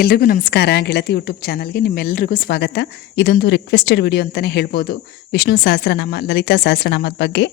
ಎಲ್ರಿಗೂ ನಮಸ್ಕಾರ. ಗೆಳತಿ ಯೂಟ್ಯೂಬ್ ಚಾನಲ್ಗೆ ನಿಮ್ಮೆಲ್ಲರಿಗೂ ಸ್ವಾಗತ. ಇದೊಂದು ರಿಕ್ವೆಸ್ಟೆಡ್ ವಿಡಿಯೋ ಅಂತಲೇ ಹೇಳ್ಬೋದು. ವಿಷ್ಣು ಸಹಸ್ರನಾಮ, ಲಲಿತಾ ಸಹಸ್ರನಾಮದ ಬಗ್ಗೆ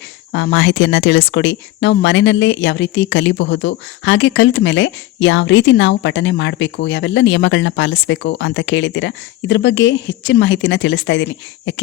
ಮಾಹಿತಿಯನ್ನು ತಿಳಿಸ್ಕೊಡಿ. ನಾವು ಮನೆಯಲ್ಲೇ ಯಾವ ರೀತಿ ಕಲಿಬಹುದು, ಹಾಗೆ ಕಲಿತ ಮೇಲೆ ಯಾವ ರೀತಿ ನಾವು ಪಠನೆ ಮಾಡಬೇಕು, ಯಾವೆಲ್ಲ ನಿಯಮಗಳನ್ನ ಪಾಲಿಸಬೇಕು ಅಂತ ಕೇಳಿದ್ದೀರಾ. ಇದ್ರ ಬಗ್ಗೆ ಹೆಚ್ಚಿನ ಮಾಹಿತಿನ ತಿಳಿಸ್ತಾ ಇದ್ದೀನಿ. ಯಾಕೆ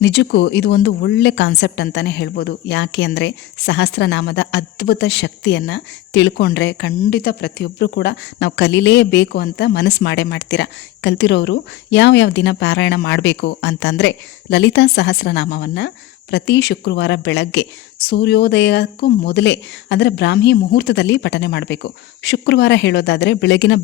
ನಿಜಕ್ಕೂ ಇದು ಒಂದು ಒಳ್ಳೆ ಕಾನ್ಸೆಪ್ಟ್ ಅಂತಲೇ ಹೇಳ್ಬೋದು. ಯಾಕೆ ಅಂದರೆ ಸಹಸ್ರನಾಮದ ಅದ್ಭುತ ಶಕ್ತಿಯನ್ನು ತಿಳ್ಕೊಂಡ್ರೆ ಖಂಡಿತ ಪ್ರತಿಯೊಬ್ಬರು ಕೂಡ ನಾವು ಕಲೀಲೇಬೇಕು ಅಂತ ಮನಸ್ಸು ಮಾಡೇ ಮಾಡ್ತೀರಾ? ಕಲ್ತಿರೋರು ಯಾವ ಯಾವ ದಿನ ಪಾರಾಯಣ ಮಾಡಬೇಕು ಅಂತಂದರೆ ಲಲಿತಾ ಸಹಸ್ರನಾಮವನ್ನು ಪ್ರತಿ ಶುಕ್ರವಾರ ಬೆಳಗ್ಗೆ ಸೂರ್ಯೋದಯಕ್ಕೂ ಮೊದಲೇ ಅಂದರೆ ಬ್ರಾಹ್ಮಿ ಮುಹೂರ್ತದಲ್ಲಿ ಪಠನೆ ಮಾಡಬೇಕು. ಶುಕ್ರವಾರ ಹೇಳೋದಾದರೆ ಬೆಳಗಿನ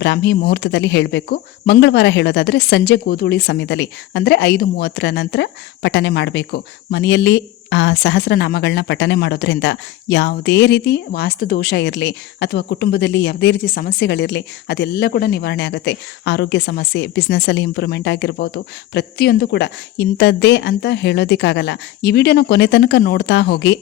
ಬ್ರಾಹ್ಮಿ ಮುಹೂರ್ತದಲ್ಲಿ ಹೇಳಬೇಕು. ಮಂಗಳವಾರ ಹೇಳೋದಾದರೆ ಸಂಜೆ ಗೋಧೂಳಿ ಸಮಯದಲ್ಲಿ ಅಂದರೆ ಐದು ಮೂವತ್ತರ ನಂತರ ಪಠನೆ ಮಾಡಬೇಕು. ಮನೆಯಲ್ಲಿ ಆ ಸಹಸ್ರನಾಮಗಳನ್ನ ಪಠನೆ ಮಾಡೋದ್ರಿಂದ ಯಾವುದೇ ರೀತಿ ವಾಸ್ತು ದೋಷ ಇರಲಿ ಅಥವಾ ಕುಟುಂಬದಲ್ಲಿ ಯಾವುದೇ ರೀತಿ ಸಮಸ್ಯೆಗಳಿರಲಿ ಅದೆಲ್ಲ ಕೂಡ ನಿವಾರಣೆ ಆಗುತ್ತೆ. ಆರೋಗ್ಯ ಸಮಸ್ಯೆ ಬಿಸ್ನೆಸ್ಸಲ್ಲಿ ಇಂಪ್ರೂವ್ಮೆಂಟ್ ಆಗಿರ್ಬೋದು, ಪ್ರತಿಯೊಂದು ಕೂಡ. ಇಂಥದ್ದೇ ಅಂತ ಹೇಳೋದಕ್ಕಾಗಲ್ಲ. ಈ ವಿಡಿಯೋನ ಕೊನೆ ತನಕ ನೋಡ್ತಾ ಹೋಗಿ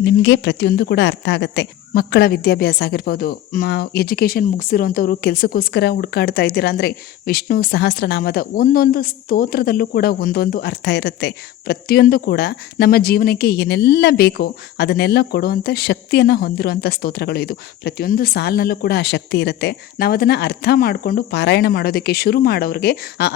ನಿಮಗೆ ಪ್ರತಿಯೊಂದು ಕೂಡ ಅರ್ಥ ಆಗುತ್ತೆ. ಮಕ್ಕಳ ವಿದ್ಯಾಭ್ಯಾಸ ಆಗಿರ್ಬೋದು, ಮ ಎಜುಕೇಷನ್ ಮುಗಿಸಿರುವಂಥವ್ರು ಕೆಲಸಕ್ಕೋಸ್ಕರ ಹುಡುಕಾಡ್ತಾ ಇದ್ದೀರಾ ಅಂದರೆ ವಿಷ್ಣು ಸಹಸ್ರನಾಮದ ಒಂದೊಂದು ಸ್ತೋತ್ರದಲ್ಲೂ ಕೂಡ ಒಂದೊಂದು ಅರ್ಥ ಇರುತ್ತೆ. ಪ್ರತಿಯೊಂದು ಕೂಡ ನಮ್ಮ ಜೀವನಕ್ಕೆ ಏನೆಲ್ಲ ಬೇಕೋ ಅದನ್ನೆಲ್ಲ ಕೊಡುವಂಥ ಶಕ್ತಿಯನ್ನು ಹೊಂದಿರುವಂಥ ಸ್ತೋತ್ರಗಳು ಇದು. ಪ್ರತಿಯೊಂದು ಸಾಲಿನಲ್ಲೂ ಕೂಡ ಆ ಶಕ್ತಿ ಇರುತ್ತೆ. ನಾವು ಅದನ್ನು ಅರ್ಥ ಮಾಡಿಕೊಂಡು ಪಾರಾಯಣ ಮಾಡೋದಕ್ಕೆ ಶುರು ಮಾಡೋರಿಗೆ ಆ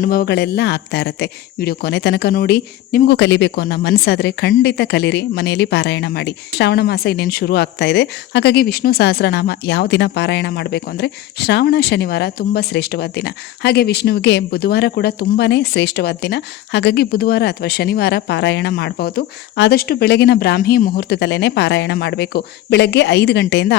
ಅನುಭವಗಳೆಲ್ಲ ಆಗ್ತಾ ಇರುತ್ತೆ. ವಿಡಿಯೋ ಕೊನೆ ತನಕ ನೋಡಿ, ನಿಮಗೂ ಕಲಿಬೇಕು ಅನ್ನೋ ಮನಸ್ಸಾದರೆ ಖಂಡಿತ ಕಲೀರಿ, ಮನೆಯಲ್ಲಿ ಪಾರಾಯಣ ಮಾಡಿ. ಶ್ರಾವಣ ಮಾಸ ಇನ್ನೇನು ಶುರು ಆಗ್ತಾ ಇದೆ. ಹಾಗಾಗಿ ವಿಷ್ಣು ಸಹಸ್ರನಾಮ ಯಾವ ದಿನ ಪಾರಾಯಣ ಮಾಡಬೇಕು ಅಂದರೆ ಶ್ರಾವಣ, ಶನಿವಾರ ತುಂಬ ಶ್ರೇಷ್ಠವಾದ ದಿನ. ಹಾಗೆ ವಿಷ್ಣುವಿಗೆ ಬುಧವಾರ ಕೂಡ ತುಂಬಾ ಶ್ರೇಷ್ಠವಾದ ದಿನ. ಹಾಗಾಗಿ ಬುಧವಾರ ಅಥವಾ ಶನಿವಾರ ಪಾರಾಯಣ ಮಾಡಬಹುದು ಆದಷ್ಟು ಬೆಳಗಿನ ಬ್ರಾಹ್ಮಿ ಮುಹೂರ್ತದಲ್ಲೇ ಪಾರಾಯಣ ಮಾಡಬೇಕು. ಬೆಳಗ್ಗೆ ಐದು ಗಂಟೆಯಿಂದ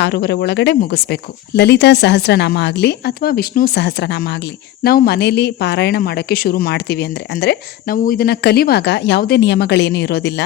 ಆರೂವರೆ ಒಳಗಡೆ ಮುಗಿಸ್ಬೇಕು. ಲಲಿತಾ ಸಹಸ್ರನಾಮ ಆಗಲಿ ಅಥವಾ ವಿಷ್ಣು ಸಹಸ್ರನಾಮ ಆಗಲಿ, ನಾವು ಮನೆಯಲ್ಲಿ ಪಾರಾಯಣ ಮಾಡೋಕ್ಕೆ ಶುರು ಮಾಡ್ತೀವಿ ಅಂದರೆ ಅಂದರೆ ನಾವು ಇದನ್ನು ಕಲಿವಾಗ ಯಾವುದೇ ನಿಯಮಗಳೇನು ಇರೋದಿಲ್ಲ.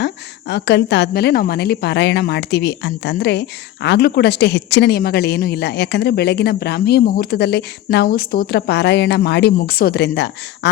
ಕಲಿತಾದ್ಮೇಲೆ ನಾವು ಮನೇಲಿ ಪಾರಾಯಣ ಮಾಡ್ತೀವಿ ಅಂತಂದರೆ ಆಗಲೂ ಕೂಡ ಅಷ್ಟೇ ಹೆಚ್ಚಿನ ನಿಯಮಗಳೇನೂ ಇಲ್ಲ. ಯಾಕಂದರೆ ಬೆಳಗಿನ ಬ್ರಾಹ್ಮಿ ಮುಹೂರ್ತದಲ್ಲೇ ನಾವು ಸ್ತೋತ್ರ ಪಾರಾಯಣ ಮಾಡಿ ಮುಗಿಸೋದ್ರಿಂದ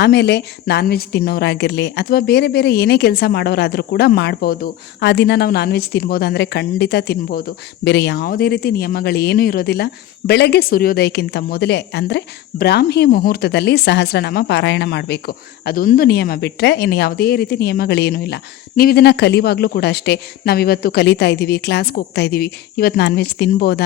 ಆಮೇಲೆ ನಾನ್ ವೆಜ್ ತಿನ್ನೋರಾಗಿರಲಿ ಅಥವಾ ಬೇರೆ ಬೇರೆ ಏನೇ ಕೆಲಸ ಮಾಡೋರಾದರೂ ಕೂಡ ಮಾಡ್ಬೋದು. ಆ ದಿನ ನಾವು ನಾನ್ ವೆಜ್ ತಿನ್ಬೋದು ಖಂಡಿತ ತಿನ್ಬೋದು. ಬೇರೆ ಯಾವುದೇ ರೀತಿ ನಿಯಮಗಳೇನೂ ಇರೋದಿಲ್ಲ. ಬೆಳಗ್ಗೆ ಸೂರ್ಯೋದಯಕ್ಕಿಂತ ಮೊದಲೇ ಅಂದರೆ ಬ್ರಾಹ್ಮಿ ಮುಹೂರ್ತದಲ್ಲಿ ಸಹಸ್ರನಾಮ ಪಾರಾಯಣ ಮಾಡಬೇಕು. ಅದೊಂದು ನಿಯಮ ಬಿಟ್ಟರೆ ಇನ್ನು ಯಾವುದೇ ರೀತಿ ನಿಯಮಗಳೇನೂ ಇಲ್ಲ. ನೀವು ಇದನ್ನು ಕಲಿಯುವಾಗಲೂ ಕೂಡ ಅಷ್ಟೇ. ನಾವಿವತ್ತು ಕಲಿತಾ ಇದ್ದೀವಿ ಕ್ಲಾಸ್ಗೆ ಹೋಗ್ತಾ ಇದ್ದೀವಿ ಇವತ್ತು ನಾನ್ ವೆಜ್ ತಿನ್ಬೋದಾ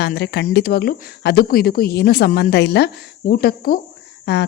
ಅಂದರೆ ಖಂಡಿತವಾಗ್ಲೂ ಅದಕ್ಕೂ ಇದಕ್ಕೂ ಏನೂ ಸಂಬಂಧ ಇಲ್ಲ. ಊಟಕ್ಕೂ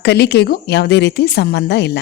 ಕಲಿಕೆಗೂ ಯಾವುದೇ ರೀತಿ ಸಂಬಂಧ ಇಲ್ಲ.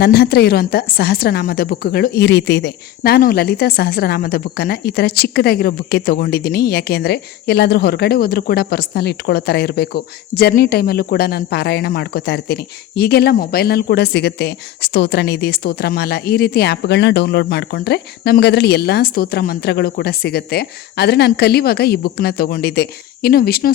ನನ್ನ ಹತ್ರ ಇರುವಂಥ ಸಹಸ್ರನಾಮದ ಬುಕ್ಗಳು ಈ ರೀತಿ ಇದೆ. ನಾನು ಲಲಿತಾ ಸಹಸ್ರನಾಮದ ಬುಕ್ಕನ್ನು ಈ ಥರ ಚಿಕ್ಕದಾಗಿರೋ ಬುಕ್ಕೆ ತೊಗೊಂಡಿದ್ದೀನಿ. ಯಾಕೆಂದರೆ ಎಲ್ಲಾದರೂ ಹೊರಗಡೆ ಹೋದರೂ ಕೂಡ ಪರ್ಸ್ನಲ್ ಇಟ್ಕೊಳ್ಳೋ ಥರ ಇರಬೇಕು. ಜರ್ನಿ ಟೈಮಲ್ಲೂ ಕೂಡ ನಾನು ಪಾರಾಯಣ ಮಾಡ್ಕೋತಾ ಇರ್ತೀನಿ. ಈಗೆಲ್ಲ ಮೊಬೈಲ್ನಲ್ಲಿ ಕೂಡ ಸಿಗುತ್ತೆ. ಸ್ತೋತ್ರ ನಿಧಿ, ಸ್ತೋತ್ರಮಾಲ ಈ ರೀತಿ ಆ್ಯಪ್ಗಳನ್ನ ಡೌನ್ಲೋಡ್ ಮಾಡಿಕೊಂಡ್ರೆ ನಮ್ಗೆ ಅದರಲ್ಲಿ ಎಲ್ಲ ಸ್ತೋತ್ರ ಮಂತ್ರಗಳು ಕೂಡ ಸಿಗುತ್ತೆ. ಆದರೆ ನಾನು ಕಲಿಯುವಾಗ ಈ ಬುಕ್ನ ತೊಗೊಂಡಿದ್ದೆ. ಇನ್ನು ವಿಷ್ಣು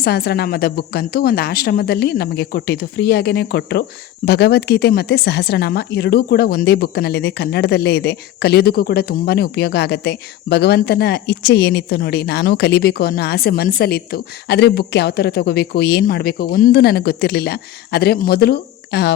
ಸಹಸ್ರನಾಮದ ಬುಕ್ ಅಂತೂ ಒಂದು ಆಶ್ರಮದಲ್ಲಿ ನಮಗೆ ಕೊಟ್ಟಿದ್ದು. ಫ್ರೀಯಾಗೇ ಕೊಟ್ಟರು ಭಗವದ್ಗೀತೆ ಮತ್ತು ಸಹಸ್ರನಾಮ ಎರಡೂ ಕೂಡ ಒಂದೇ ಬುಕ್ನಲ್ಲಿದೆ ಕನ್ನಡದಲ್ಲೇ ಇದೆ. ಕಲಿಯೋದಕ್ಕೂ ಕೂಡ ತುಂಬಾ ಉಪಯೋಗ ಆಗುತ್ತೆ. ಭಗವಂತನ ಇಚ್ಛೆ ಏನಿತ್ತು ನೋಡಿ, ನಾನು ಕಲಿಬೇಕು ಅನ್ನೋ ಆಸೆ ಮನಸ್ಸಲ್ಲಿತ್ತು ಆದರೆ ಬುಕ್ ಯಾವ ಥರ ತೊಗೋಬೇಕು, ಏನು ಮಾಡಬೇಕು, ಒಂದು ನನಗೆ ಗೊತ್ತಿರಲಿಲ್ಲ. ಆದರೆ ಮೊದಲು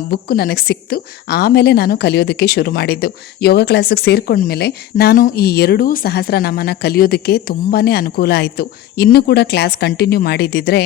ಬುಕ್ ನನಗೆ ಸಿಕ್ತು. ಆಮೇಲೆ ನಾನು ಕಲಿಯೋದಕ್ಕೆ ಶುರು ಮಾಡಿದ್ದು. ಯೋಗ ಕ್ಲಾಸಿಗೆ ಸೇರ್ಕೊಂಡ್ಮೇಲೆ ನಾನು ಈ ಎರಡೂ ಸಹಸ್ರನಾಮನ ಕಲಿಯೋದಕ್ಕೆ ತುಂಬಾ ಅನುಕೂಲ ಆಯಿತು. ಇನ್ನೂ ಕೂಡ ಕ್ಲಾಸ್ ಕಂಟಿನ್ಯೂ ಮಾಡಿದ್ದಿದ್ರೆ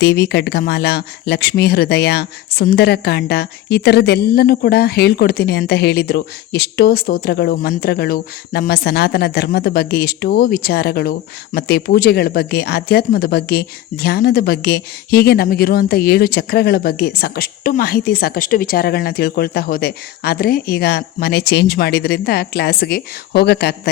ದೇವಿ ಖಡ್ಗಮಾಲ, ಲಕ್ಷ್ಮೀ ಹೃದಯ, ಸುಂದರಕಾಂಡ ಈ ಥರದ್ದೆಲ್ಲನೂ ಕೂಡ ಹೇಳ್ಕೊಡ್ತೀನಿ ಅಂತ ಹೇಳಿದರು. ಎಷ್ಟೋ ಸ್ತೋತ್ರಗಳು, ಮಂತ್ರಗಳು, ನಮ್ಮ ಸನಾತನ ಧರ್ಮದ ಬಗ್ಗೆ ಎಷ್ಟೋ ವಿಚಾರಗಳು, ಮತ್ತು ಪೂಜೆಗಳ ಬಗ್ಗೆ, ಆಧ್ಯಾತ್ಮದ ಬಗ್ಗೆ, ಧ್ಯಾನದ ಬಗ್ಗೆ, ಹೀಗೆ ನಮಗಿರುವಂಥ ಏಳು ಚಕ್ರಗಳ ಬಗ್ಗೆ ಸಾಕಷ್ಟು ಮಾಹಿತಿ ಸಾಕಷ್ಟು ವಿಚಾರಗಳನ್ನ ತಿಳ್ಕೊಳ್ತಾ ಹೋದೆ. ಆದರೆ ಈಗ ಮನೆ ಚೇಂಜ್ ಮಾಡಿದ್ರಿಂದ ಕ್ಲಾಸ್ಗೆ ಹೋಗೋಕ್ಕಾಗ್ತಾ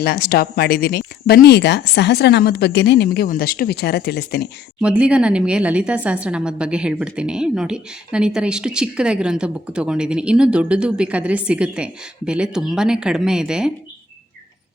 ಇಲ್ಲ. ಸ್ಟಾಪ್ ಮಾಡಿದ್ದೀನಿ. ಬನ್ನಿ ಈಗ ಸಹಸ್ರನಾಮದ ಬಗ್ಗೆನೇ ನಿಮಗೆ ಒಂದಷ್ಟು ವಿಚಾರ ತಿಳಿಸ್ತೀನಿ. ಮೊದಲಿಗ ನಾನು ನಿಮಗೆ ಲಲಿತಾ ಸಹಸ್ರನಾಮದ ಬಗ್ಗೆ ಹೇಳ್ಬಿಡ್ತೀನಿ. ನೋಡಿ, ನಾನು ಈ ಥರ ಇಷ್ಟು ಚಿಕ್ಕದಾಗಿರೋಂಥ ಬುಕ್ ತೊಗೊಂಡಿದ್ದೀನಿ. ಇನ್ನೂ ದೊಡ್ಡದು ಬೇಕಾದರೆ ಸಿಗುತ್ತೆ. ಬೆಲೆ ತುಂಬಾ ಕಡಿಮೆ ಇದೆ.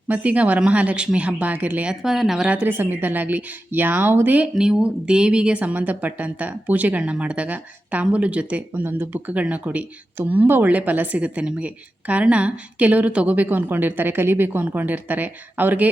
ಮತ್ತೀಗ ವರಮಹಾಲಕ್ಷ್ಮಿ ಹಬ್ಬ ಆಗಿರಲಿ ಅಥವಾ ನವರಾತ್ರಿ ಸಮಯದಲ್ಲಾಗಲಿ, ಯಾವುದೇ ನೀವು ದೇವಿಗೆ ಸಂಬಂಧಪಟ್ಟಂಥ ಪೂಜೆಗಳನ್ನ ಮಾಡಿದಾಗ ತಾಂಬೂಲದ ಜೊತೆ ಒಂದೊಂದು ಬುಕ್ಗಳನ್ನ ಕೊಡಿ. ತುಂಬ ಒಳ್ಳೆ ಫಲ ಸಿಗುತ್ತೆ ನಿಮಗೆ. ಕಾರಣ, ಕೆಲವರು ತೊಗೋಬೇಕು ಅಂದ್ಕೊಂಡಿರ್ತಾರೆ ಕಲಿಬೇಕು ಅಂದ್ಕೊಂಡಿರ್ತಾರೆ ಅವ್ರಿಗೆ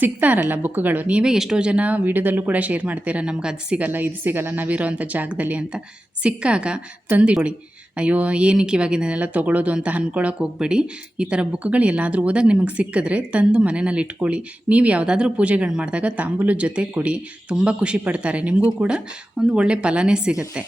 ಸಿಗ್ತಾ ಇರಲ್ಲ ಬುಕ್ಗಳು ನೀವೇ ಎಷ್ಟೋ ಜನ ವೀಡಿಯೋದಲ್ಲೂ ಕೂಡ ಶೇರ್ ಮಾಡ್ತೀರಾ, ನಮ್ಗೆ ಅದು ಸಿಗಲ್ಲ, ಇದು ಸಿಗಲ್ಲ ನಾವಿರೋವಂಥ ಜಾಗದಲ್ಲಿ ಅಂತ. ಸಿಕ್ಕಾಗ ತಂದಿಕೊಳ್ಳಿ ಅಯ್ಯೋ, ಏನಕ್ಕೆ ಇವಾಗ ಇದನ್ನೆಲ್ಲ ತೊಗೊಳೋದು ಅಂತ ಅಂದ್ಕೊಳಕ್ಕೆ ಹೋಗಬೇಡಿ. ಈ ಥರ ಬುಕ್ಗಳು ಎಲ್ಲಾದರೂ ಓದಾಗ ನಿಮಗೆ ಸಿಕ್ಕಿದ್ರೆ ತಂದು ಮನೆಯಲ್ಲಿ ಇಟ್ಕೊಳ್ಳಿ. ನೀವು ಯಾವುದಾದ್ರೂ ಪೂಜೆಗಳು ಮಾಡಿದಾಗ ತಾಂಬೂಲದ ಜೊತೆ ಕೊಡಿ. ತುಂಬ ಖುಷಿ ಪಡ್ತಾರೆ. ನಿಮಗೂ ಕೂಡ ಒಂದು ಒಳ್ಳೆ ಫಲನೇ ಸಿಗುತ್ತೆ.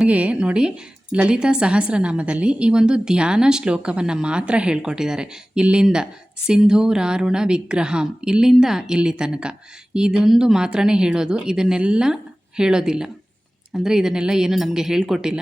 ಹಾಗೆ ನೋಡಿ, ಲಲಿತಾ ಸಹಸ್ರನಾಮದಲ್ಲಿ ಈ ಒಂದು ಧ್ಯಾನ ಶ್ಲೋಕವನ್ನು ಮಾತ್ರ ಹೇಳ್ಕೊಟ್ಟಿದ್ದಾರೆ. ಇಲ್ಲಿಂದ ಸಿಂಧೂರಾರುಣ ವಿಗ್ರಹಂ, ಇಲ್ಲಿಂದ ಇಲ್ಲಿ ತನಕ. ಇದೊಂದು ಮಾತ್ರನೇ ಹೇಳೋದು, ಇದನ್ನೆಲ್ಲ ಹೇಳೋದಿಲ್ಲ. ಅಂದರೆ ಇದನ್ನೆಲ್ಲ ಏನು ನಮಗೆ ಹೇಳ್ಕೊಟ್ಟಿಲ್ಲ.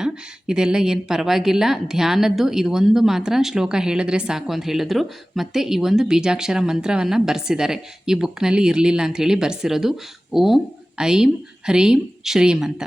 ಇದೆಲ್ಲ ಏನು ಪರವಾಗಿಲ್ಲ. ಧ್ಯಾನದ್ದು ಇದು ಒಂದು ಮಾತ್ರ ಶ್ಲೋಕ ಹೇಳಿದ್ರೆ ಸಾಕು ಅಂತ ಹೇಳಿದ್ರು. ಮತ್ತು ಈ ಒಂದು ಬೀಜಾಕ್ಷರ ಮಂತ್ರವನ್ನು ಬರೆಸಿದ್ದಾರೆ. ಈ ಬುಕ್ನಲ್ಲಿ ಇರಲಿಲ್ಲ ಅಂಥೇಳಿ ಬರೆಸಿರೋದು. ಓಂ, ಐಂ, ಹ್ರೀಂ, ಶ್ರೀಂ ಅಂತ.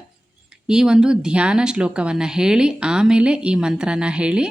ಈ ಒಂದು ಧ್ಯಾನ ಶ್ಲೋಕವನ್ನು ಹೇಳಿ, ಆಮೇಲೆ ಈ ಮಂತ್ರನ ಹೇಳಿ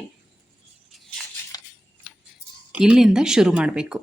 ಇಲ್ಲಿಂದ ಶುರು ಮಾಡಬೇಕು.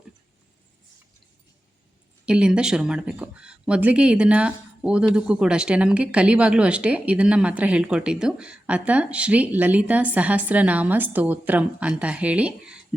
ಇಲ್ಲಿಂದ ಶುರು ಮಾಡಬೇಕು. ಮೊದಲಿಗೆ ಇದನ್ನು ಓದೋದಕ್ಕೂ ಕೂಡ ಅಷ್ಟೇ, ನಮಗೆ ಕಲಿವಾಗಲೂ ಅಷ್ಟೇ ಇದನ್ನು ಮಾತ್ರ ಹೇಳ್ಕೊಟ್ಟಿದ್ದು. ಅತ ಶ್ರೀ ಲಲಿತಾ ಸಹಸ್ರನಾಮ ಸ್ತೋತ್ರಂ ಅಂತ ಹೇಳಿ,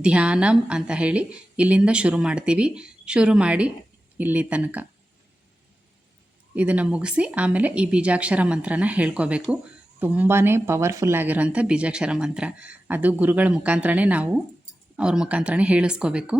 ಧ್ಯಾನಂ ಅಂತ ಹೇಳಿ ಇಲ್ಲಿಂದ ಶುರು ಮಾಡ್ತೀವಿ. ಶುರು ಮಾಡಿ ಇಲ್ಲಿ ತನಕ. ಇದನ್ನು ಮುಗಿಸಿ ಆಮೇಲೆ ಈ ಬೀಜಾಕ್ಷರ ಮಂತ್ರನ ಹೇಳ್ಕೋಬೇಕು. ತುಂಬಾ ಪವರ್ಫುಲ್ ಆಗಿರೋಂಥ ಬೀಜಾಕ್ಷರ ಮಂತ್ರ. ಅದು ಗುರುಗಳ ಮುಖಾಂತರನೇ ನಾವು ಅವ್ರ ಮುಖಾಂತರನೇ ಹೇಳಿಸ್ಕೋಬೇಕು.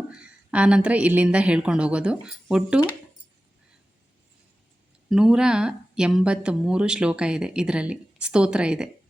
ಆನಂತರ ಇಲ್ಲಿಂದ ಹೇಳ್ಕೊಂಡು ಹೋಗೋದು. ಒಟ್ಟು ನೂರ ಎಂಬತ್ತ್ಮೂರು ಶ್ಲೋಕ ಇದೆ ಇದರಲ್ಲಿ. ಸ್ತೋತ್ರ ಇದೆ.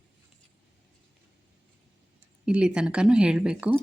ಇಲ್ಲಿ ತನಕನೂ ಹೇಳಬೇಕು.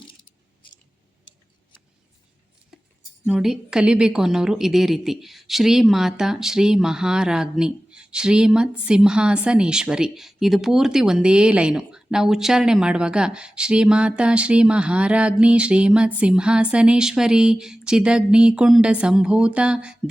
ನೋಡಿ, ಕಲಿಬೇಕು ಅನ್ನೋರು ಇದೇ ರೀತಿ. ಶ್ರೀ ಮಾತಾ, ಶ್ರೀ ಮಹಾರಾಜ್ಞಿ ಶ್ರೀಮತ್ ಸಿಂಹಾಸನೇಶ್ವರಿ. ಇದು ಪೂರ್ತಿ ಒಂದೇ ಲೈನು. ನಾವು ಉಚ್ಚಾರಣೆ ಮಾಡುವಾಗ ಶ್ರೀಮಾತಾ ಶ್ರೀ ಮಹಾರಾಜ್ಞಿ ಶ್ರೀಮತ್ ಸಿಂಹಾಸನೇಶ್ವರಿ, ಚಿದಗ್ನಿ, ಕುಂಡ ಸಂಭೂತ,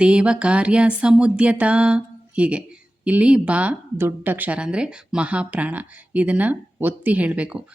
ದೇವ ಕಾರ್ಯ ಸಮುದ್ಯತ. ಹೀಗೆ. ಇಲ್ಲಿ ಬಾ ದೊಡ್ಡ ಅಕ್ಷರ ಅಂದರೆ ಮಹಾಪ್ರಾಣ. ಇದನ್ನು ಒತ್ತಿ ಹೇಳಬೇಕು.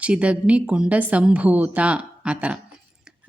ಚಿದಗ್ನಿ, ಕುಂಡ ಸಂಭೂತ. ಆ ಥರ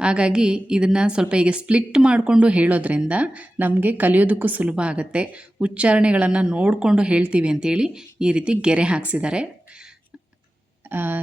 ಹಾಗಾಗಿ ಇದನ್ನು ಸ್ವಲ್ಪ ಈಗ ಸ್ಪ್ಲಿಟ್ ಮಾಡಿಕೊಂಡು ಹೇಳೋದ್ರಿಂದ ನಮಗೆ ಕಲಿಯೋದಕ್ಕೂ ಸುಲಭ ಆಗುತ್ತೆ. ಉಚ್ಚಾರಣೆಗಳನ್ನು ನೋಡಿಕೊಂಡು ಹೇಳ್ತೀವಿ ಅಂತೇಳಿ ಈ ರೀತಿ ಗೆರೆ ಹಾಕ್ಸಿದ್ದಾರೆ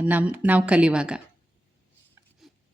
ನಮ್ಮ ನಾವು ಕಲಿಯುವಾಗ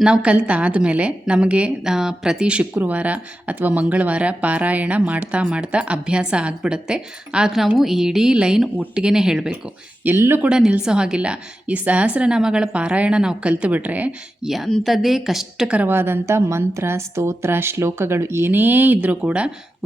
ನಾವು ಕಲಿತಾದಮೇಲೆ ನಮಗೆ ಪ್ರತಿ ಶುಕ್ರವಾರ ಅಥವಾ ಮಂಗಳವಾರ ಪಾರಾಯಣ ಮಾಡ್ತಾ ಮಾಡ್ತಾ ಅಭ್ಯಾಸ ಆಗಿಬಿಡುತ್ತೆ. ಆಗ ನಾವು ಇಡೀ ಲೈನ್ ಒಟ್ಟಿಗೆ ಹೇಳಬೇಕು. ಎಲ್ಲೂ ಕೂಡ ನಿಲ್ಲಿಸೋ ಹಾಗಿಲ್ಲ. ಈ ಸಹಸ್ರನಾಮಗಳ ಪಾರಾಯಣ ನಾವು ಕಲಿತು ಬಿಟ್ರೆ ಎಂಥದ್ದೇ ಕಷ್ಟಕರವಾದಂಥ ಮಂತ್ರ, ಸ್ತೋತ್ರ, ಶ್ಲೋಕಗಳು ಏನೇ ಇದ್ದರೂ ಕೂಡ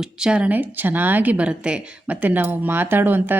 ಉಚ್ಚಾರಣೆ ಚೆನ್ನಾಗಿ ಬರುತ್ತೆ. ಮತ್ತು ನಾವು ಮಾತಾಡುವಂಥ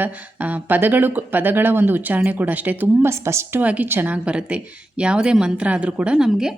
ಪದಗಳು ಪದಗಳ ಒಂದು ಉಚ್ಚಾರಣೆ ಕೂಡ ಅಷ್ಟೇ ತುಂಬ ಸ್ಪಷ್ಟವಾಗಿ ಚೆನ್ನಾಗಿ ಬರುತ್ತೆ. ಯಾವುದೇ ಮಂತ್ರ ಆದರೂ ಕೂಡ ನಮಗೆ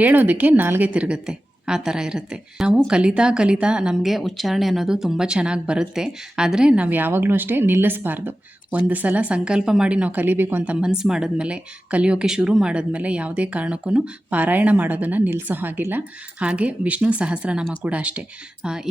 ಹೇಳೋದಕ್ಕೆ ನಾಲ್ಗೆ ತಿರುಗುತ್ತೆ. ಆ ಥರ ಇರುತ್ತೆ. ನಾವು ಕಲಿತಾ ಕಲಿತಾ ನಮಗೆ ಉಚ್ಚಾರಣೆ ಅನ್ನೋದು ತುಂಬ ಚೆನ್ನಾಗಿ ಬರುತ್ತೆ. ಆದರೆ ನಾವು ಯಾವಾಗಲೂ ಅಷ್ಟೇ ನಿಲ್ಲಿಸಬಾರ್ದು. ಒಂದು ಸಲ ಸಂಕಲ್ಪ ಮಾಡಿ ನಾವು ಕಲಿಬೇಕು ಅಂತ ಮನಸ್ಸು ಮಾಡಿದ್ಮೇಲೆ ಕಲಿಯೋಕ್ಕೆ ಶುರು ಮಾಡಿದ್ಮೇಲೆ ಯಾವುದೇ ಕಾರಣಕ್ಕೂ ಪಾರಾಯಣ ಮಾಡೋದನ್ನು ನಿಲ್ಲಿಸೋ ಹಾಗಿಲ್ಲ. ಹಾಗೆ ವಿಷ್ಣು ಸಹಸ್ರನಾಮ ಕೂಡ ಅಷ್ಟೇ.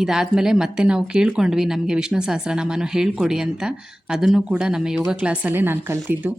ಇದಾದಮೇಲೆ ಮತ್ತೆ ನಾವು ಕೇಳ್ಕೊಂಡ್ವಿ ನಮಗೆ ವಿಷ್ಣು ಸಹಸ್ರನಾಮನೂ ಹೇಳ್ಕೊಡಿ ಅಂತ. ಅದನ್ನು ಕೂಡ ನಮ್ಮ ಯೋಗ ಕ್ಲಾಸಲ್ಲೇ ನಾನು ಕಲ್ತಿದ್ದು.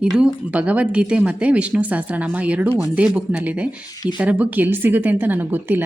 ಇದು ಭಗವದ್ಗೀತೆ ಮತ್ತು ವಿಷ್ಣು ಸಹಸ್ರನಾಮ ಎರಡೂ ಒಂದೇ ಬುಕ್ನಲ್ಲಿದೆ ಈ ಥರ ಬುಕ್ ಎಲ್ಲಿ ಸಿಗುತ್ತೆ ಅಂತ ನನಗೆ ಗೊತ್ತಿಲ್ಲ.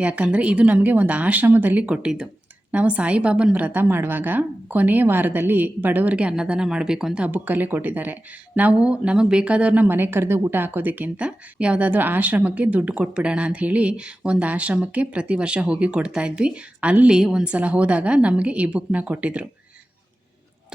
ಯಾಕಂದರೆ ಇದು ನಮಗೆ ಒಂದು ಆಶ್ರಮದಲ್ಲಿ ಕೊಟ್ಟಿದ್ದು. ನಾವು ಸಾಯಿಬಾಬನ ವ್ರತ ಮಾಡುವಾಗ ಕೊನೆಯ ವಾರದಲ್ಲಿ ಬಡವರಿಗೆ ಅನ್ನದಾನ ಮಾಡಬೇಕು ಅಂತ ಆ ಬುಕ್ಕಲ್ಲೇ ಕೊಟ್ಟಿದ್ದಾರೆ. ನಾವು ನಮಗೆ ಬೇಕಾದವ್ರನ್ನ ಮನೆ ಕರೆದು ಊಟ ಹಾಕೋದಕ್ಕಿಂತ ಯಾವುದಾದ್ರೂ ಆಶ್ರಮಕ್ಕೆ ದುಡ್ಡು ಕೊಟ್ಬಿಡೋಣ ಅಂತ ಹೇಳಿ ಒಂದು ಆಶ್ರಮಕ್ಕೆ ಪ್ರತಿ ವರ್ಷ ಹೋಗಿ ಕೊಡ್ತಾ ಇದ್ವಿ. ಅಲ್ಲಿ ಒಂದು ಸಲ ಹೋದಾಗ ನಮಗೆ ಈ ಬುಕ್ನ ಕೊಟ್ಟಿದ್ದರು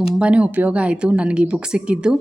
ತುಂಬಾ ಉಪಯೋಗ ಆಯಿತು, ನನಗೆ ಈ ಬುಕ್ ಸಿಕ್ಕಿದ್ದು.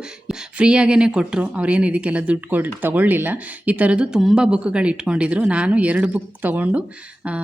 ಫ್ರೀಯಾಗೇ ಕೊಟ್ಟರು ಅವ್ರೇನು ಇದಕ್ಕೆಲ್ಲ ದುಡ್ಡು ಕೊಡ್, ತೊಗೊಳ್ಳಿಲ್ಲ. ಈ ಥರದ್ದು ತುಂಬ ಬುಕ್ಗಳು ಇಟ್ಕೊಂಡಿದ್ರು. ನಾನು ಎರಡು ಬುಕ್ ತೊಗೊಂಡು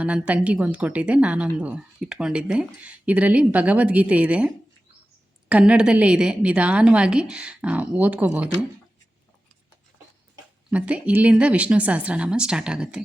ನನ್ನ ತಂಗಿಗೊಂದು ಕೊಟ್ಟಿದ್ದೆ, ನಾನೊಂದು ಇಟ್ಕೊಂಡಿದ್ದೆ. ಇದರಲ್ಲಿ ಭಗವದ್ಗೀತೆ ಇದೆ. ಕನ್ನಡದಲ್ಲೇ ಇದೆ. ನಿಧಾನವಾಗಿ ಓದ್ಕೋಬೋದು. ಮತ್ತು ಇಲ್ಲಿಂದ ವಿಷ್ಣು ಸಹಸ್ರನಾಮ ಸ್ಟಾರ್ಟ್ ಆಗುತ್ತೆ.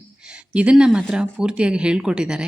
ಇದನ್ನು ಮಾತ್ರ ಪೂರ್ತಿಯಾಗಿ ಹೇಳ್ಕೊಟ್ಟಿದ್ದಾರೆ.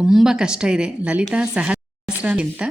ತುಂಬ ಕಷ್ಟ ಇದೆ. ಲಲಿತಾ ಸಹಸ್ರಕ್ಕಿಂತ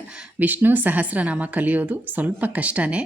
ವಿಷ್ಣು ಸಹಸ್ರನಾಮ ಕಲಿಯೋದು ಸ್ವಲ್ಪ ಕಷ್ಟನೇ.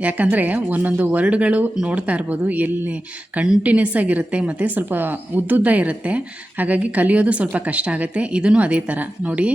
ಯಾಕಂದರೆ ಒಂದೊಂದು ವರ್ಡ್ಗಳು ನೋಡ್ತಾ ಇರ್ಬೋದು. ಎಲ್ಲಿ ಕಂಟಿನ್ಯೂಸ್ ಆಗಿರುತ್ತೆ ಮತ್ತು ಸ್ವಲ್ಪ ಉದ್ದುದ್ದ ಇರುತ್ತೆ. ಹಾಗಾಗಿ ಕಲಿಯೋದು ಸ್ವಲ್ಪ ಕಷ್ಟ ಆಗುತ್ತೆ. ಇದೂ ಅದೇ ಥರ ನೋಡಿ,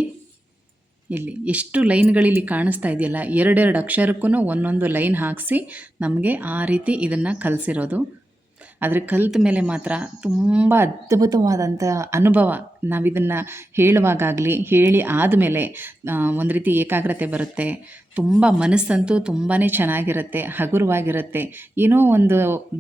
ಇಲ್ಲಿ ಎಷ್ಟು ಲೈನ್ಗಳಿಲ್ಲಿ ಕಾಣಿಸ್ತಾ ಇದೆಯಲ್ಲ? ಎರಡೆರಡು ಅಕ್ಷರಕ್ಕೂ ಒಂದೊಂದು ಲೈನ್ ಹಾಕಿಸಿ ನಮಗೆ ಆ ರೀತಿ ಇದನ್ನು ಕಲಿಸಿರೋದು. ಆದರೆ ಕಲಿತ ಮೇಲೆ ಮಾತ್ರ ತುಂಬ ಅದ್ಭುತವಾದಂಥ ಅನುಭವ ನಾವಿದನ್ನು ಹೇಳುವಾಗಲಿ ಹೇಳಿ ಆದಮೇಲೆ ಒಂದು ರೀತಿ ಏಕಾಗ್ರತೆ ಬರುತ್ತೆ. ತುಂಬ ಮನಸ್ಸಂತೂ ತುಂಬಾ ಚೆನ್ನಾಗಿರುತ್ತೆ, ಹಗುರವಾಗಿರುತ್ತೆ. ಏನೋ ಒಂದು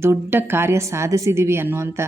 ದೊಡ್ಡ ಕಾರ್ಯ ಸಾಧಿಸಿದ್ದೀವಿ ಅನ್ನುವಂಥ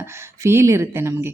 ಫೀಲ್ ಇರುತ್ತೆ ನಮಗೆ.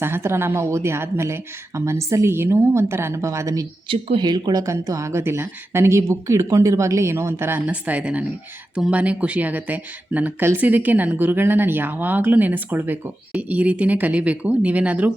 ಸಹಸ್ರನಾಮ ಓದಿ ಆದಮೇಲೆ ಆ ಮನಸ್ಸಲ್ಲಿ ಏನೋ ಒಂಥರ ಅನುಭವ ಅದು ನಿಜಕ್ಕೂ ಹೇಳ್ಕೊಳಕ್ಕಂತೂ ಆಗೋದಿಲ್ಲ. ನನಗೆ ಈ ಬುಕ್ ಹಿಡ್ಕೊಂಡಿರುವಾಗಲೇ ಏನೋ ಒಂಥರ ಅನ್ನಿಸ್ತಾ ಇದೆ ನನಗೆ. ತುಂಬಾ ಖುಷಿಯಾಗುತ್ತೆ ನನಗೆ ಕಲಿಸಿದ್ದಕ್ಕೆ ನನ್ನ ಗುರುಗಳನ್ನ ನಾನು ಯಾವಾಗಲೂ ನೆನೆಸ್ಕೊಳ್ಬೇಕು. ಈ ರೀತಿಯೇ ಕಲಿಬೇಕು. ನೀವೇನಾದರೂ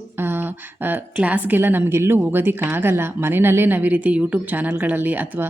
ಕ್ಲಾಸ್ಗೆಲ್ಲ ನಮಗೆಲ್ಲೂ ಹೋಗೋದಕ್ಕಾಗಲ್ಲ. ಮನೆಯಲ್ಲೇ ನಾವು ಈ ರೀತಿ ಯೂಟ್ಯೂಬ್ ಚಾನಲ್ಗಳಲ್ಲಿ ಅಥವಾ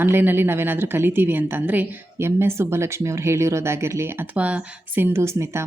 ಆನ್ಲೈನಲ್ಲಿ ನಾವೇನಾದರೂ ಕಲಿತೀವಿ ಅಂತಂದರೆ ಎಂ ಎಸ್ ಸುಬ್ಬಲಕ್ಷ್ಮಿ ಅವ್ರು ಹೇಳಿರೋದಾಗಿರಲಿ ಅಥವಾ ಸಿಂಧು, ಸ್ಮಿತಾ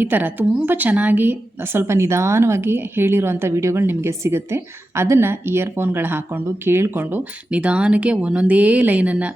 ಈ ಥರ ತುಂಬ ಚೆನ್ನಾಗಿ ಸ್ವಲ್ಪ ನಿಧಾನವಾಗಿ ಹೇಳಿರುವಂಥ ವಿಡಿಯೋಗಳು ನಿಮಗೆ ಸಿಗುತ್ತೆ. ಅದನ್ನು ಇಯರ್ಫೋನ್ಗಳು ಹಾಕ್ಕೊಂಡು, ಕೇಳಿಕೊಂಡು, ನಿಧಾನಕ್ಕೆ ಒಂದೊಂದೇ ಲೈನನ್ನು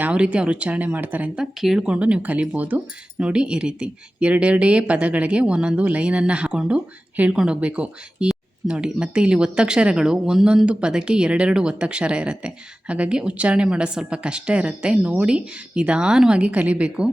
ಯಾವ ರೀತಿ ಅವ್ರು ಉಚ್ಚಾರಣೆ ಮಾಡ್ತಾರೆ ಅಂತ ಕೇಳಿಕೊಂಡು ನೀವು ಕಲಿಬೋದು. ನೋಡಿ ಈ ರೀತಿ. ಎರಡೆರಡೇ ಪದಗಳಿಗೆ ಒಂದೊಂದು ಲೈನನ್ನು ಹಾಕ್ಕೊಂಡು ಹೇಳ್ಕೊಂಡು ಹೋಗಬೇಕು. ಈ ನೋಡಿ, ಮತ್ತು ಇಲ್ಲಿ ಒತ್ತಕ್ಷರಗಳು ಒಂದೊಂದು ಪದಕ್ಕೆ ಎರಡೆರಡು ಒತ್ತಕ್ಷರ ಇರುತ್ತೆ. ಹಾಗಾಗಿ ಉಚ್ಚಾರಣೆ ಮಾಡೋದು ಸ್ವಲ್ಪ ಕಷ್ಟ ಇರುತ್ತೆ. ನೋಡಿ, ನಿಧಾನವಾಗಿ ಕಲಿಬೇಕು.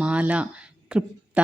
ಮಾಲಾ, ಕೃಪ್ತ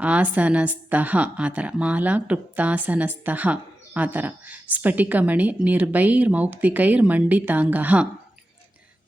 ಆಸನಸ್ತಃ ಆ ಥರ. ಮಾಲಾ ಕೃಪ್ತಾಸನಸ್ತಃ ಆ ಥರ. ಸ್ಫಟಿಕಮಣಿ ನಿರ್ಭೈರ್ ಮೌಕ್ತಿಕೈರ್ ಮಂಡಿತಾಂಗಃ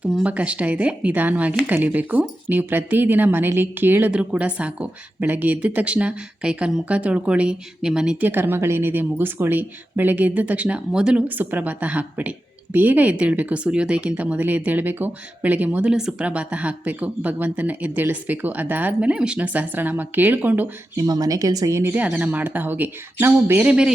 ತುಂಬ ಕಷ್ಟ ಇದೆ. ನಿಧಾನವಾಗಿ ಕಲಿಬೇಕು. ನೀವು ಪ್ರತಿದಿನ ಮನೇಲಿ ಕೇಳಿದ್ರೂ ಕೂಡ ಸಾಕು. ಬೆಳಗ್ಗೆ ಎದ್ದ ತಕ್ಷಣ ಕೈಕಾಲು ಮುಖ ತೊಳ್ಕೊಳ್ಳಿ. ನಿಮ್ಮ ನಿತ್ಯ ಕರ್ಮಗಳೇನಿದೆ ಮುಗಿಸ್ಕೊಳ್ಳಿ. ಬೆಳಗ್ಗೆ ಎದ್ದ ತಕ್ಷಣ ಮೊದಲು ಸುಪ್ರಭಾತ ಹಾಕ್ಬಿಡಿ. ಬೇಗ ಎದ್ದೇಳಬೇಕು, ಸೂರ್ಯೋದಯಕ್ಕಿಂತ ಮೊದಲೇ ಎದ್ದೇಳಬೇಕು, ಬೆಳಗ್ಗೆ ಮೊದಲು ಸುಪ್ರಭಾತ ಹಾಕಬೇಕು, ಭಗವಂತನ ಎದ್ದೇಳಿಸ್ಬೇಕು. ಅದಾದಮೇಲೆ ವಿಷ್ಣು ಸಹಸ್ರನಾಮ ಕೇಳಿಕೊಂಡು ನಿಮ್ಮ ಮನೆ ಕೆಲಸ ಏನಿದೆ ಅದನ್ನು ಮಾಡ್ತಾ ಹೋಗಿ. ನಾವು ಬೇರೆ ಬೇರೆ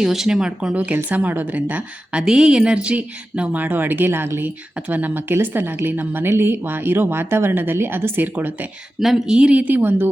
ಯೋಚನೆ ಮಾಡಿಕೊಂಡು ಕೆಲಸ ಮಾಡೋದ್ರಿಂದ ಅದೇ ಎನರ್ಜಿ ನಾವು ಮಾಡೋ ಅಡುಗೆಲಾಗಲಿ ಅಥವಾ ನಮ್ಮ ಕೆಲಸದಲ್ಲಾಗಲಿ ನಮ್ಮ ಮನೇಲಿ ವಾ, ಇರೋ ವಾತಾವರಣದಲ್ಲಿ ಅದು ಸೇರಿಕೊಳ್ಳುತ್ತೆ. ನಮ್ಮ ಈ ರೀತಿ ಒಂದು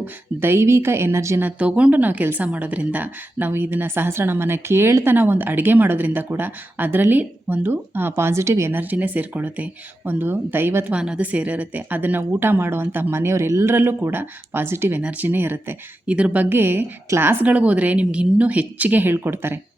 ದೈವಿಕ ಎನರ್ಜಿನ ತಗೊಂಡು ನಾವು ಕೆಲಸ ಮಾಡೋದ್ರಿಂದ, ನಾವು ಇದನ್ನು ಸಹಸ್ರನಾಮನ ಕೇಳ್ತಾನ ನಾವು ಒಂದು ಅಡುಗೆ ಮಾಡೋದ್ರಿಂದ ಕೂಡ ಅದರಲ್ಲಿ ಒಂದು ಪಾಸಿಟಿವ್ ಎನರ್ಜಿನೇ ಸೇರಿಕೊಳ್ಳುತ್ತೆ. ಒಂದು ದೈವತ್ವ ಅನ್ನೋದು ಸೇರಿರುತ್ತೆ. ಅದನ್ನು ಊಟ ಮಾಡುವಂಥ ಮನೆಯವರೆಲ್ಲರಲ್ಲೂ ಕೂಡ ಪಾಸಿಟಿವ್ ಎನರ್ಜಿನೇ ಇರುತ್ತೆ. ಇದ್ರ ಬಗ್ಗೆ ಕ್ಲಾಸ್ಗಳಿಗೆ ಹೋದರೆ ನಿಮ್ಗೆ ಇನ್ನೂ ಹೆಚ್ಚಿಗೆ ಹೇಳ್ಕೊಡ್ತಾರೆ.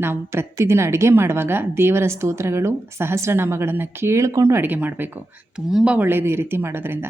ನಾವು ಪ್ರತಿದಿನ ಅಡುಗೆ ಮಾಡುವಾಗ ದೇವರ ಸ್ತೋತ್ರಗಳು, ಸಹಸ್ರನಾಮಗಳನ್ನು ಕೇಳಿಕೊಂಡು ಅಡುಗೆ ಮಾಡಬೇಕು. ತುಂಬ ಒಳ್ಳೆಯದು ಈ ರೀತಿ ಮಾಡೋದ್ರಿಂದ.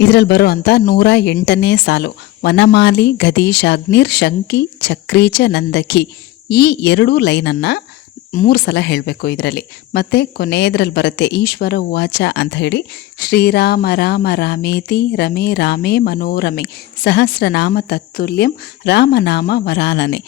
ಇದರಲ್ಲಿ ಬರುವಂಥ ನೂರ ಎಂಟನೇ ಸಾಲು. ವನಮಾಲಿ ಗದೀಶಾಗ್ನಿರ್ ಶಂಕಿ ಚಕ್ರೀಚ ನಂದಕಿ. ಈ ಎರಡೂ ಲೈನನ್ನು ಮೂರು ಸಲ ಹೇಳಬೇಕು ಇದರಲ್ಲಿ. ಮತ್ತು ಕೊನೆಯದ್ರಲ್ಲಿ ಬರುತ್ತೆ ಈಶ್ವರ ಉವಾಚ ಅಂತ ಹೇಳಿ. ಶ್ರೀರಾಮ ರಾಮ ರಾಮೇತಿ ರಮೇ ರಾಮೇ ಮನೋರಮೆ ಸಹಸ್ರನಾಮ ತತ್ತುಲ್ಯಂ ರಾಮನಾಮ ವರಾನನೆ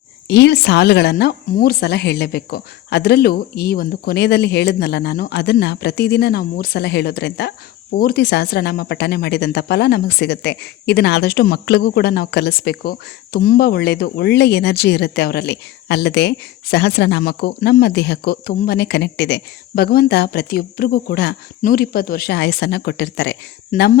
ಈ ಸಾಲುಗಳನ್ನು ಮೂರು ಸಲ ಹೇಳಲೇಬೇಕು. ಅದರಲ್ಲೂ ಈ ಒಂದು ಕೊನೆಯಲ್ಲಿ ಹೇಳಿದ್ನಲ್ಲ ನಾನು, ಅದನ್ನು ಪ್ರತಿದಿನ ನಾವು ಮೂರು ಸಲ ಹೇಳೋದ್ರಿಂದ ಪೂರ್ತಿ ಸಹಸ್ರನಾಮ ಪಠನೆ ಮಾಡಿದಂಥ ಫಲ ನಮಗೆ ಸಿಗುತ್ತೆ. ಇದನ್ನು ಆದಷ್ಟು ಮಕ್ಕಳಿಗೂ ಕೂಡ ನಾವು ಕಲಿಸ್ಬೇಕು. ತುಂಬ ಒಳ್ಳೆಯದು ಒಳ್ಳೆ ಎನರ್ಜಿ ಇರುತ್ತೆ ಅವರಲ್ಲಿ. ಅಲ್ಲದೆ ಸಹಸ್ರನಾಮಕ್ಕೂ, ನಮ್ಮ ದೇಹಕ್ಕೂ ತುಂಬಾ ಕನೆಕ್ಟ್ ಇದೆ. ಭಗವಂತ ಪ್ರತಿಯೊಬ್ಬರಿಗೂ ಕೂಡ ನೂರಿಪ್ಪತ್ತು ವರ್ಷ ಆಯಸ್ಸನ್ನು ಕೊಟ್ಟಿರ್ತಾರೆ. ನಮ್ಮ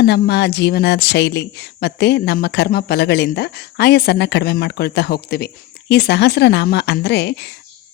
ನಮ್ಮ ಜೀವನ ಶೈಲಿ ಮತ್ತು ನಮ್ಮ ಕರ್ಮ ಫಲಗಳಿಂದ ಆಯಸ್ಸನ್ನು ಕಡಿಮೆ ಮಾಡ್ಕೊಳ್ತಾ ಹೋಗ್ತೀವಿ. ಈ ಸಹಸ್ರನಾಮ ಅಂದರೆ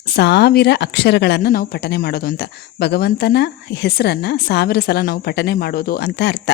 ಸಾವಿರ ಅಕ್ಷರಗಳನ್ನು ನಾವು ಪಠನೆ ಮಾಡೋದು ಅಂತ. ಭಗವಂತನ ಹೆಸರನ್ನು ಸಾವಿರ ಸಲ ನಾವು ಪಠನೆ ಮಾಡೋದು ಅಂತ ಅರ್ಥ.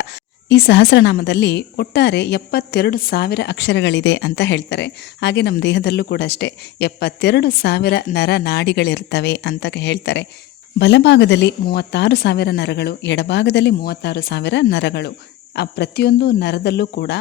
ಈ ಸಹಸ್ರನಾಮದಲ್ಲಿ ಒಟ್ಟಾರೆ ಎಪ್ಪತ್ತೆರಡು ಸಾವಿರ ಅಕ್ಷರಗಳಿದೆ ಅಂತ ಹೇಳ್ತಾರೆ. ಹಾಗೆ ನಮ್ಮ ದೇಹದಲ್ಲೂ ಕೂಡ ಅಷ್ಟೇ. ಎಪ್ಪತ್ತೆರಡು ಸಾವಿರ ನರ ನಾಡಿಗಳಿರ್ತವೆ ಅಂತ ಹೇಳ್ತಾರೆ. ಬಲಭಾಗದಲ್ಲಿ ಮೂವತ್ತಾರು ಸಾವಿರ ನರಗಳು, ಎಡಭಾಗದಲ್ಲಿ ಮೂವತ್ತಾರು ಸಾವಿರ ನರಗಳು. ಆ ಪ್ರತಿಯೊಂದು ನರದಲ್ಲೂ ಕೂಡ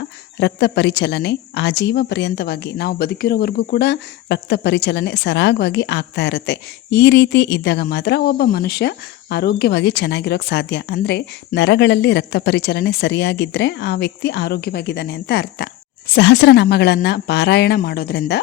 ರಕ್ತ ಪರಿಚಲನೆ ಆಜೀವ ಪರ್ಯಂತವಾಗಿ ನಾವು ಬದುಕಿರೋವರೆಗೂ ಕೂಡ ರಕ್ತ ಪರಿಚಲನೆ ಸರಾಗವಾಗಿ ಆಗ್ತಾ ಇರುತ್ತೆ. ಈ ರೀತಿ ಇದ್ದಾಗ ಮಾತ್ರ ಒಬ್ಬ ಮನುಷ್ಯ ಆರೋಗ್ಯವಾಗಿ ಚೆನ್ನಾಗಿರೋಕ್ಕೆ ಸಾಧ್ಯ. ಅಂದರೆ ನರಗಳಲ್ಲಿ ರಕ್ತ ಪರಿಚಲನೆ ಸರಿಯಾಗಿದ್ದರೆ ಆ ವ್ಯಕ್ತಿ ಆರೋಗ್ಯವಾಗಿದ್ದಾನೆ ಅಂತ ಅರ್ಥ. ಸಹಸ್ರನಾಮಗಳನ್ನು ಪಾರಾಯಣ ಮಾಡೋದ್ರಿಂದ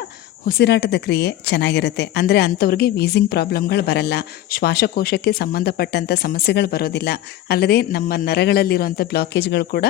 ಉಸಿರಾಟದ ಕ್ರಿಯೆ ಚೆನ್ನಾಗಿರುತ್ತೆ. ಅಂದರೆ ಅಂಥವ್ರಿಗೆ ವೀಸಿಂಗ್ ಪ್ರಾಬ್ಲಮ್ಗಳು ಬರಲ್ಲ. ಶ್ವಾಸಕೋಶಕ್ಕೆ ಸಂಬಂಧಪಟ್ಟಂಥ ಸಮಸ್ಯೆಗಳು ಬರೋದಿಲ್ಲ. ಅಲ್ಲದೆ ನಮ್ಮ ನರಗಳಲ್ಲಿರುವಂಥ ಬ್ಲಾಕೇಜ್ಗಳು ಕೂಡ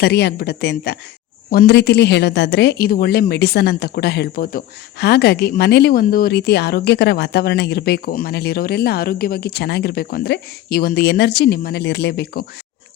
ಸರಿಯಾಗ್ಬಿಡುತ್ತೆ ಅಂತ. ಒಂದು ರೀತಿಲಿ ಹೇಳೋದಾದರೆ ಇದು ಒಳ್ಳೆ ಮೆಡಿಸನ್ ಅಂತ ಕೂಡ ಹೇಳ್ಬೋದು. ಹಾಗಾಗಿ ಮನೇಲಿ ಒಂದು ರೀತಿ ಆರೋಗ್ಯಕರ ವಾತಾವರಣ ಇರಬೇಕು. ಮನೇಲಿರೋರೆಲ್ಲ ಆರೋಗ್ಯವಾಗಿ ಚೆನ್ನಾಗಿರಬೇಕು ಅಂದರೆ ಈ ಒಂದು ಎನರ್ಜಿ ನಿಮ್ಮ ಮನೇಲಿ ಇರಲೇಬೇಕು.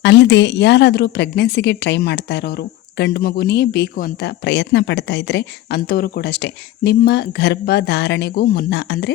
ಅಲ್ಲದೆ ಯಾರಾದರೂ ಪ್ರೆಗ್ನೆನ್ಸಿಗೆ ಟ್ರೈ ಮಾಡ್ತಾ ಇರೋರು ಗಂಡು ಮಗುನೇ ಬೇಕು ಅಂತ ಪ್ರಯತ್ನ ಪಡ್ತಾ ಇದ್ದರೆ ಅಂಥವರು ಕೂಡ ಅಷ್ಟೇ. ನಿಮ್ಮ ಗರ್ಭ ಧಾರಣೆಗೂ ಮುನ್ನ, ಅಂದರೆ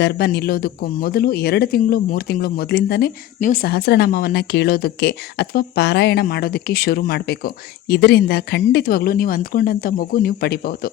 ಗರ್ಭ ನಿಲ್ಲೋದಕ್ಕೂ ಮೊದಲು ಎರಡು ತಿಂಗಳು, ಮೂರು ತಿಂಗಳು ಮೊದಲಿಂದನೇ ನೀವು ಸಹಸ್ರನಾಮವನ್ನು ಕೇಳೋದಕ್ಕೆ ಅಥವಾ ಪಾರಾಯಣ ಮಾಡೋದಕ್ಕೆ ಶುರು ಮಾಡಬೇಕು. ಇದರಿಂದ ಖಂಡಿತವಾಗ್ಲೂ ನೀವು ಅಂದ್ಕೊಂಡಂಥ ಮಗು ನೀವು ಪಡಿಬೋದು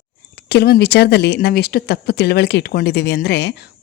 ಕೆಲವೊಂದು ವಿಚಾರದಲ್ಲಿ ನಾವು ಎಷ್ಟು ತಪ್ಪು ತಿಳುವಳಿಕೆ ಇಟ್ಕೊಂಡಿದ್ದೀವಿ ಅಂದರೆ,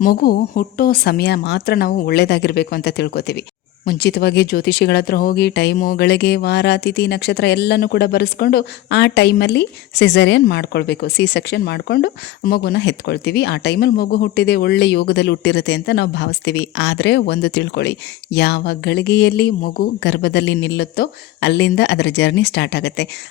ಮಗು ಹುಟ್ಟೋ ಸಮಯ ಮಾತ್ರ ನಾವು ಒಳ್ಳೆಯದಾಗಿರಬೇಕು ಅಂತ ತಿಳ್ಕೊತೀವಿ. ಮುಂಚಿತವಾಗಿ ಜ್ಯೋತಿಷಿಗಳ ಹತ್ರ ಹೋಗಿ ಟೈಮು ಗಳಿಗೆ, ವಾರ, ತಿಥಿ, ನಕ್ಷತ್ರ ಎಲ್ಲನೂ ಕೂಡ ಬರೆಸ್ಕೊಂಡು ಆ ಟೈಮಲ್ಲಿ ಸಿಸರಿಯನ್ ಮಾಡ್ಕೊಳ್ಬೇಕು. ಸಿ ಸೆಕ್ಷನ್ ಮಾಡಿಕೊಂಡು ಮಗುನ ಎತ್ಕೊಳ್ತೀವಿ ಆ ಟೈಮಲ್ಲಿ ಮಗು ಹುಟ್ಟಿದೆ, ಒಳ್ಳೆ ಯೋಗದಲ್ಲಿ ಹುಟ್ಟಿರುತ್ತೆ ಅಂತ ನಾವು ಭಾವಿಸ್ತೀವಿ. ಆದರೆ ಒಂದು ತಿಳ್ಕೊಳ್ಳಿ, ಯಾವ ಗಳಿಗೆಯಲ್ಲಿ ಮಗು ಗರ್ಭದಲ್ಲಿ ನಿಲ್ಲುತ್ತೋ ಅಲ್ಲಿಂದ ಅದರ ಜರ್ನಿ ಸ್ಟಾರ್ಟ್ ಆಗುತ್ತೆ.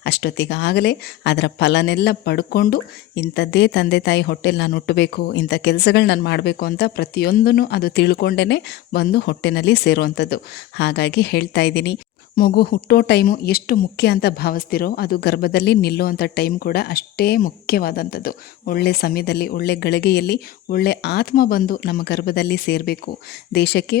ಅಷ್ಟೊತ್ತಿಗಾಗಲೇ ಅದರ ಫಲನೆಲ್ಲ ಪಡ್ಕೊಂಡು ಇಂಥದ್ದೇ ತಂದೆ ತಾಯಿ ಹೊಟ್ಟೆಲಿ ನಾನು ಹುಟ್ಟಬೇಕು, ಇಂಥ ಕೆಲಸಗಳು ನಾನು ಮಾಡಬೇಕು ಅಂತ ಪ್ರತಿಯೊಂದನ್ನು ಅದು ತಿಳ್ಕೊಂಡೇ ಬಂದು ಹೊಟ್ಟೆನಲ್ಲಿ ಸೇರುವಂಥದ್ದು. ಹಾಗಾಗಿ ಹೇಳ್ತಾ ಇದ್ದೀನಿ. ಮಗು ಹುಟ್ಟೋ ಟೈಮು ಎಷ್ಟು ಮುಖ್ಯ ಅಂತ ಭಾವಿಸ್ತಿರೋ ಅದು ಗರ್ಭದಲ್ಲಿ ನಿಲ್ಲುವಂಥ ಟೈಮ್ ಕೂಡ ಅಷ್ಟೇ ಮುಖ್ಯವಾದಂಥದ್ದು. ಒಳ್ಳೆ ಸಮಯದಲ್ಲಿ, ಒಳ್ಳೆ ಗಳಿಗೆಯಲ್ಲಿ, ಒಳ್ಳೆ ಆತ್ಮ ಬಂದು ನಮ್ಮ ಗರ್ಭದಲ್ಲಿ ಸೇರಬೇಕು. ದೇಶಕ್ಕೆ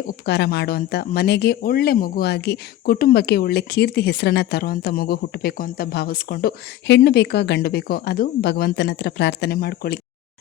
ಉಪಕಾರ ಮಾಡುವಂಥ ಮನೆಗೆ ಒಳ್ಳೆ ಮಗುವಾಗಿ, ಕುಟುಂಬಕ್ಕೆ ಒಳ್ಳೆ ಕೀರ್ತಿ ಹೆಸರನ್ನು ತರುವಂಥ ಮಗು ಹುಟ್ಟಬೇಕು ಅಂತ ಭಾವಿಸ್ಕೊಂಡು ಹೆಣ್ಣು ಬೇಕೋ ಗಂಡು ಬೇಕೋ ಅದು ಭಗವಂತನ ಹತ್ರ ಪ್ರಾರ್ಥನೆ ಮಾಡ್ಕೊಳ್ಳಿ.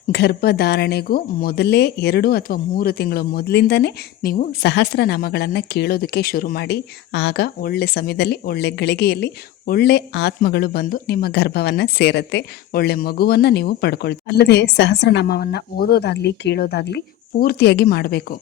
ಗರ್ಭಧಾರಣೆಗೂ ಮೊದಲೇ ಎರಡು ಅಥವಾ ಮೂರು ತಿಂಗಳು ಮೊದಲಿಂದನೇ ನೀವು ಸಹಸ್ರನಾಮಗಳನ್ನು ಕೇಳೋದಕ್ಕೆ ಶುರು ಮಾಡಿ. ಆಗ ಒಳ್ಳೆ ಸಮಯದಲ್ಲಿ, ಒಳ್ಳೆ ಗಳಿಗೆಯಲ್ಲಿ, ಒಳ್ಳೆ ಆತ್ಮಗಳು ಬಂದು ನಿಮ್ಮ ಗರ್ಭವನ್ನು ಸೇರತ್ತೆ. ಒಳ್ಳೆ ಮಗುವನ್ನು ನೀವು ಪಡ್ಕೊಳ್ತೀವಿ ಅಲ್ಲದೆ ಸಹಸ್ರನಾಮವನ್ನು ಓದೋದಾಗಲಿ, ಕೇಳೋದಾಗಲಿ ಪೂರ್ತಿಯಾಗಿ ಮಾಡಬೇಕು.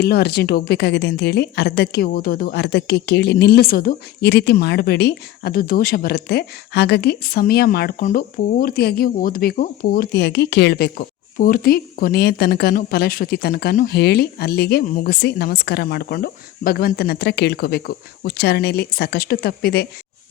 ಎಲ್ಲೋ ಅರ್ಜೆಂಟ್ ಹೋಗಬೇಕಾಗಿದೆ ಅಂತ ಹೇಳಿ ಅರ್ಧಕ್ಕೆ ಓದೋದು, ಅರ್ಧಕ್ಕೆ ಕೇಳಿ ನಿಲ್ಲಿಸೋದು ಈ ರೀತಿ ಮಾಡಬೇಡಿ. ಅದು ದೋಷ ಬರುತ್ತೆ. ಹಾಗಾಗಿ ಸಮಯ ಮಾಡಿಕೊಂಡು ಪೂರ್ತಿಯಾಗಿ ಓದಬೇಕು, ಪೂರ್ತಿಯಾಗಿ ಕೇಳಬೇಕು. ಪೂರ್ತಿ ಕೊನೆಯ ತನಕನೂ, ಫಲಶ್ರುತಿ ತನಕನೂ ಹೇಳಿ ಅಲ್ಲಿಗೆ ಮುಗಿಸಿ ನಮಸ್ಕಾರ ಮಾಡಿಕೊಂಡು ಭಗವಂತನ ಹತ್ರ ಕೇಳ್ಕೋಬೇಕು. ಉಚ್ಚಾರಣೆಯಲ್ಲಿ ಸಾಕಷ್ಟು ತಪ್ಪಿದೆ.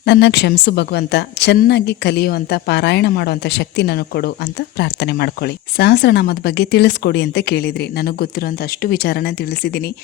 ನನ್ನ ಕ್ಷಮಿಸು ಭಗವಂತ, ಚೆನ್ನಾಗಿ ಕಲಿಯುವಂತ, ಪಾರಾಯಣ ಮಾಡುವಂತ ಶಕ್ತಿ ನನಗೆ ಕೊಡು ಅಂತ ಪ್ರಾರ್ಥನೆ ಮಾಡ್ಕೊಳ್ಳಿ. ಸಹಸ್ರನಾಮದ ಬಗ್ಗೆ ತಿಳಿಸ್ಕೊಡಿ ಅಂತ ಕೇಳಿದ್ರಿ. ನನಗೆ ಗೊತ್ತಿರುವಂಥ ಅಷ್ಟು ವಿಚಾರನ ತಿಳಿಸಿದ್ದೀನಿ.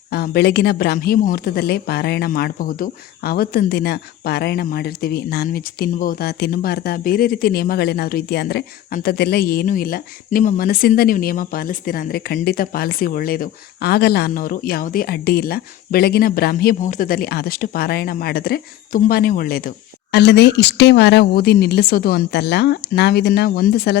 ಬೆಳಗಿನ ಬ್ರಾಹ್ಮಿ ಮುಹೂರ್ತದಲ್ಲೇ ಪಾರಾಯಣ ಮಾಡಬಹುದು. ಆವತ್ತೊಂದು ದಿನ ಪಾರಾಯಣ ಮಾಡಿರ್ತೀವಿ. ನಾನ್ ವೆಜ್ ತಿನ್ಬೋದಾ ತಿನ್ನಬಾರ್ದಾ ಬೇರೆ ರೀತಿ ನಿಯಮಗಳೇನಾದರೂ ಇದೆಯಾ ಅಂದರೆ ಅಂಥದ್ದೆಲ್ಲ ಏನೂ ಇಲ್ಲ. ನಿಮ್ಮ ಮನಸ್ಸಿಂದ ನೀವು ನಿಯಮ ಪಾಲಿಸ್ತೀರಾ ಅಂದರೆ ಖಂಡಿತ ಪಾಲಿಸಿ ಒಳ್ಳೆಯದು ಆಗಲ್ಲ ಅನ್ನೋರು ಯಾವುದೇ ಅಡ್ಡಿ ಇಲ್ಲ. ಬೆಳಗಿನ ಬ್ರಾಹ್ಮಿ ಮುಹೂರ್ತದಲ್ಲಿ ಆದಷ್ಟು ಪಾರಾಯಣ ಮಾಡಿದ್ರೆ ತುಂಬಾ ಒಳ್ಳೆಯದು ಅಲ್ಲದೆ ಇಷ್ಟೇ ವಾರ ಓದಿ ನಿಲ್ಲಿಸೋದು ಅಂತಲ್ಲ, ನಾವಿದನ್ನು ಒಂದು ಸಲ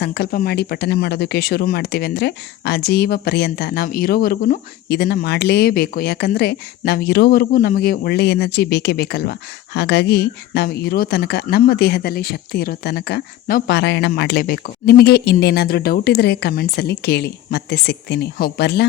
ಸಂಕಲ್ಪ ಮಾಡಿ ಪಠನೆ ಮಾಡೋದಕ್ಕೆ ಶುರು ಮಾಡ್ತೀವಿ ಅಂದರೆ ಜೀವ ಪರ್ಯಂತ. ನಾವು ಇರೋವರೆಗೂ ಇದನ್ನು ಮಾಡಲೇಬೇಕು. ಯಾಕಂದರೆ ನಾವು ಇರೋವರೆಗೂ ನಮಗೆ ಒಳ್ಳೆಯ ಎನರ್ಜಿ ಬೇಕೇ ಬೇಕಲ್ವ? ಹಾಗಾಗಿ ನಾವು ಇರೋ ತನಕ, ನಮ್ಮ ದೇಹದಲ್ಲಿ ಶಕ್ತಿ ಇರೋ ತನಕ ನಾವು ಪಾರಾಯಣ ಮಾಡಲೇಬೇಕು. ನಿಮಗೆ ಇನ್ನೇನಾದರೂ ಡೌಟ್ ಇದ್ದರೆ ಕಮೆಂಟ್ಸಲ್ಲಿ ಕೇಳಿ. ಮತ್ತೆ ಸಿಗ್ತೀನಿ. ಹೋಗಿ ಬರಲಾ?